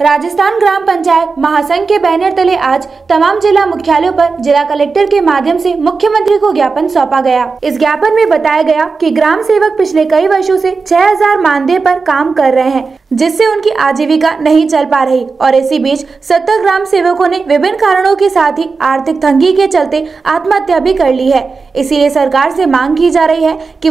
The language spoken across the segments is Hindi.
राजस्थान ग्राम पंचायत महासंघ के बैनर तले आज तमाम जिला मुख्यालयों पर जिला कलेक्टर के माध्यम से मुख्यमंत्री को ज्ञापन सौंपा गया। इस ज्ञापन में बताया गया कि ग्राम सेवक पिछले कई वर्षों से 6000 मानदेय पर काम कर रहे हैं, जिससे उनकी आजीविका नहीं चल पा रही और इसी बीच सत्तर ग्राम सेवकों ने विभिन्न कारणों के साथ ही आर्थिक तंगी के चलते आत्महत्या भी कर ली है। इसीलिए सरकार से मांग की जा रही है कि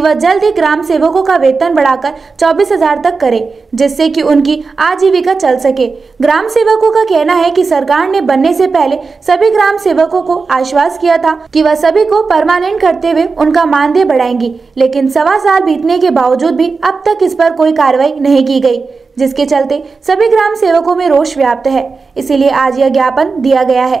वह जल्द ही ग्राम सेवकों का वेतन बढ़ाकर चौबीस हज़ार तक करे, जिससे कि उनकी आजीविका चल सके। ग्राम सेवकों का कहना है कि सरकार ने बनने से पहले सभी ग्राम सेवकों को आश्वास किया था कि वह सभी को परमानेंट करते हुए उनका मानदेय बढ़ाएँगी, लेकिन सवा साल बीतने के बावजूद भी अब तक इस पर कोई कार्रवाई नहीं की गई, जिसके चलते सभी ग्राम सेवकों में रोष व्याप्त है। इसीलिए आज यह ज्ञापन दिया गया है।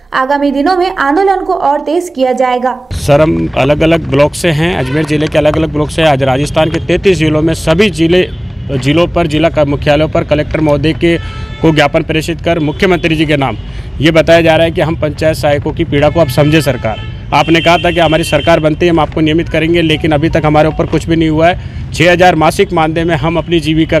आगामी दिनों में आंदोलन को और तेज किया जाएगा। सर, हम अलग अलग ब्लॉक से हैं, अजमेर ज़िले के अलग अलग ब्लॉक से आज राजस्थान के 33 जिलों में सभी ज़िले, जिलों पर, जिला मुख्यालयों पर कलेक्टर महोदय के को ज्ञापन प्रेषित कर मुख्यमंत्री जी के नाम। ये बताया जा रहा है कि हम पंचायत सहायकों की पीड़ा को अब समझे सरकार। आपने कहा था कि हमारी सरकार बनते ही, हम आपको नियमित करेंगे, लेकिन अभी तक हमारे ऊपर कुछ भी नहीं हुआ है। छः हज़ार मासिक मानदेय में हम अपनी जीविका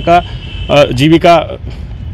का जीविका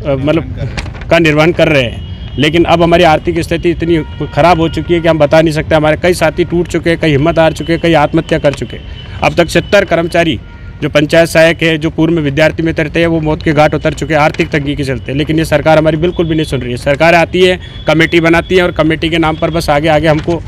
मतलब का निर्वहन कर रहे हैं। लेकिन अब हमारी आर्थिक स्थिति इतनी ख़राब हो चुकी है कि हम बता नहीं सकते। हमारे कई साथी टूट चुके हैं, कई हिम्मत हार चुके हैं, कई आत्महत्या कर चुके अब तक सत्तर कर्मचारी जो पंचायत सहायक है, जो पूर्व में विद्यार्थी में मित्र हैं वो मौत के घाट उतर चुके हैं, आर्थिक तंगी के चलते। लेकिन ये सरकार हमारी बिल्कुल भी नहीं सुन रही है। सरकार आती है, कमेटी बनाती है और कमेटी के नाम पर बस आगे आगे हमको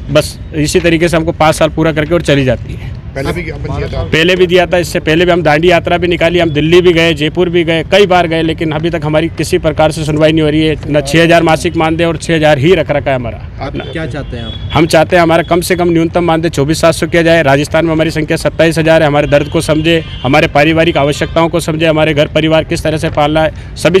बस इसी तरीके से हमको पाँच साल पूरा करके और चली जाती है। पहले भी ज्ञापन दिया था। पहले भी दिया था इससे पहले भी हम दांडी यात्रा भी निकाली हम दिल्ली भी गए जयपुर भी गए कई बार गए लेकिन अभी तक हमारी किसी प्रकार से सुनवाई नहीं हो रही है। न छः हज़ार मासिक मानदेय और छः हज़ार ही रख रखा है हमारा। आप क्या चाहते हैं आप? हम चाहते हैं हमारा कम से कम न्यूनतम मानदेय चौबीस सात सौ किया जाए। राजस्थान में हमारी संख्या सत्ताईस हज़ार है हमारे दर्द को समझे हमारे पारिवारिक आवश्यकताओं को समझे हमारे घर परिवार किस तरह से पालना है सभी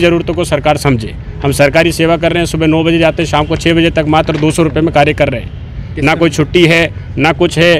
ज़रूरतों को सरकार समझे। हम सरकारी सेवा कर रहे हैं सुबह नौ बजे जाते हैं शाम को छः बजे तक मात्र दो सौ रुपये में कार्य कर रहे हैं। ना कोई छुट्टी है ना कुछ है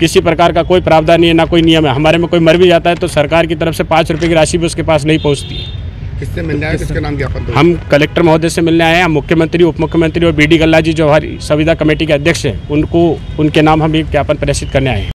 किसी प्रकार का कोई प्रावधान नहीं है ना कोई नियम है। हमारे में कोई मर भी जाता है तो सरकार की तरफ़ से पाँच रुपये की राशि भी उसके पास नहीं पहुँचती है। किससे मिलने आए किसके नाम ज्ञापन हम कलेक्टर महोदय से मिलने आए हैं। मुख्यमंत्री उप मुख्यमंत्री और बी डी गल्ला जी जो हमारी संविदा कमेटी के अध्यक्ष हैं उनको उनके नाम हम एक ज्ञापन प्रेषित करने आए हैं।